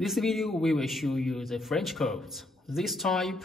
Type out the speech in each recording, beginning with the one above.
This video we will show you the French curves. This type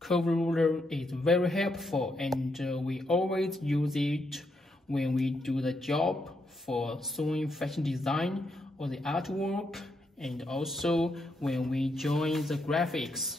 curve ruler is very helpful and uh, we always use it when we do the job for sewing fashion design or the artwork and also when we join the graphics.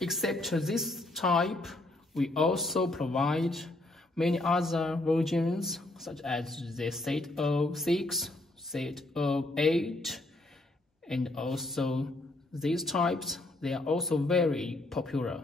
Except this type, we also provide many other versions such as the set of 06, set of 08, and also these types they are also very popular.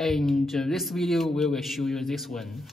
And uh, this video we will show you this one.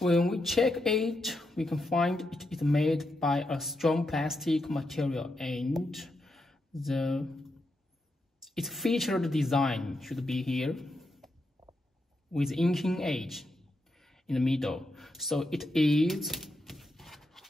When we check it we can find it is made by a strong plastic material and the its featured design should be here with inking edge in the middle. So it is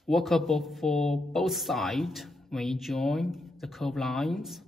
workable for both sides when you join the curve lines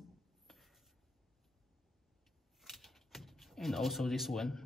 and also this one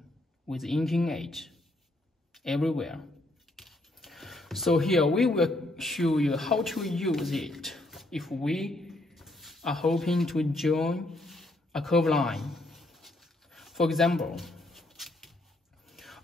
with inking edge everywhere. So here we will show you how to use it if we are hoping to join a curve line for example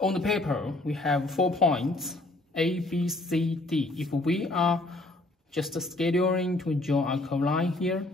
on the paper we have four points a, B, C, D. If we are just scheduling to draw a curve line here,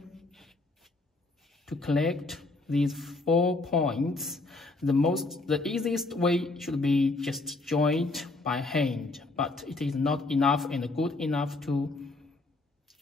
to collect these four points, the most, the easiest way should be just joint by hand, but it is not enough and good enough to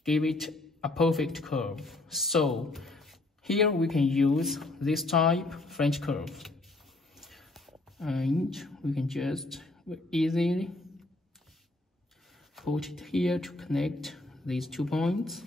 give it a perfect curve. So here we can use this type French curve. And we can just easily put it here to connect these two points.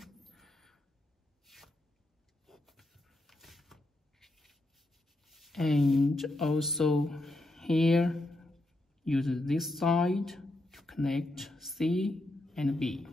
And also here use this side to connect C and B.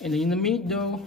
And in the middle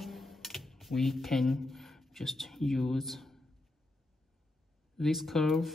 we can just use this curve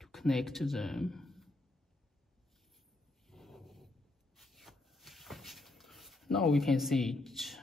to connect them Now we can see it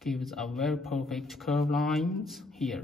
gives a very perfect curve lines here.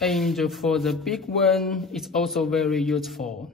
And for the big one, it's also very useful.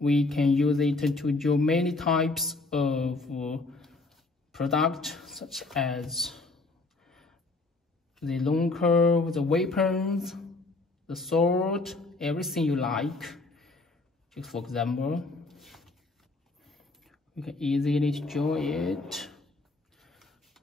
We can use it to draw many types of product, such as the long curve, the weapons, the sword, everything you like. Just for example, you can easily draw it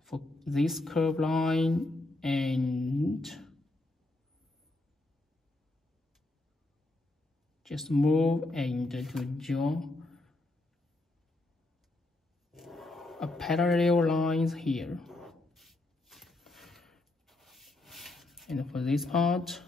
for this curve line and just move and to draw a parallel lines here. And for this part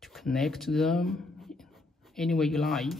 to connect them any way you like.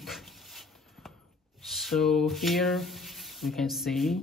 So here we can see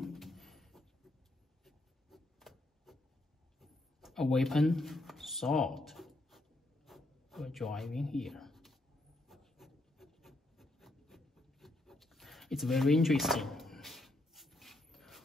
a weapon sword. We're driving here. It's very interesting.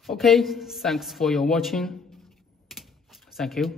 Okay thanks for your watching. Thank you